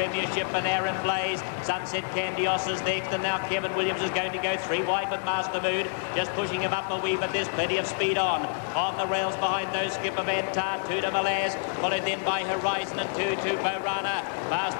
Premiership and Aaron Blaze. Sunset Candios is next, and now Kevin Williams is going to go three wide with Master Mood, just pushing him up a wee bit. There's plenty of speed on. On the rails behind those, Skipper Ventar, two to Malaz, followed then by Horizon and two to Borana.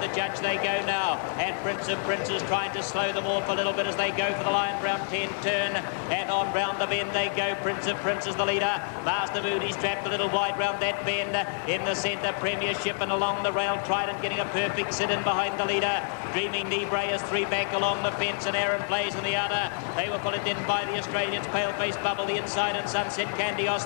The judge they go now, and Prince of Princes trying to slow them off a little bit as they go for the line round 10 turn, and on round the bend they go. Prince of Princes the leader. Master Moody's trapped a little wide round that bend. In the centre, Premiership and along the rail, Trident getting a perfect sit-in behind the leader. Dreaming Nibre is three back along the fence, and Aaron plays in the other. They were followed in by the Australians, Paleface Bubble the inside, and Sunset Candios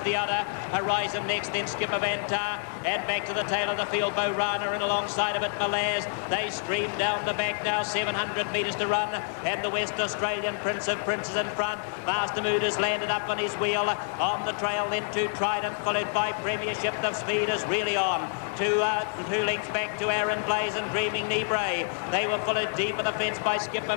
the other. Horizon next, then Skipper Ventar, and back to the tail of the field, Borana, and alongside of it, Malaz. They stream down the back now, 700 metres to run, and the West Australian Prince of Princes in front. Master Mood has landed up on his wheel on the trail, then two Trident, followed by Premiership. The speed is really on. Two, uh, two lengths back to Aaron Blaze and Dreaming Nibre. They were followed deep in the fence by Skipper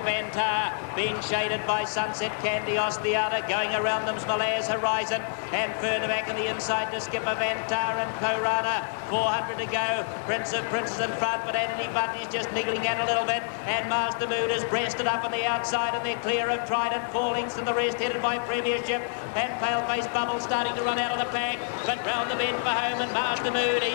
Ventar, being shaded by Sunset Candy other. Going around them's Malaz Horizon, and further back on the inside to Skipper Ventar and Korana. 400 to go. Prince of Princes in front, but Anthony Bundy's just niggling out a little bit, and Master Mood is breasted up on the outside, and they're clear of Trident, four lengths, and the rest headed by Premiership, and Paleface Bubble starting to run out of the pack, but round the bend for home, and Master Mood, he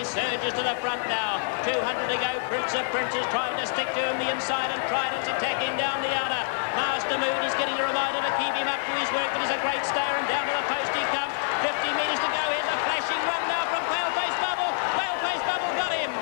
surges to the front now. 200 to go. Prince of Princes trying to stick to him the inside, and Trident's attacking down the outer. Master Mood is getting a reminder to keep him up to his work, but he's a great stayer, and down to the post he comes. 50 metres to go. Here's a flashing run now from Paleface Bubble. Paleface Bubble got him,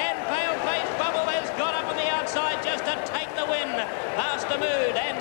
and Paleface Bubble has got up on the outside just to take the win. Master Mood and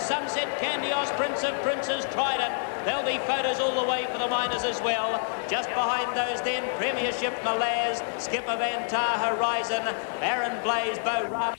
Candios, Prince of Princes, Trident. There'll be photos all the way for the miners as well. Just behind those then, Premiership Malaz, Skipper Ventar, Horizon, Aaron Blaze, Bo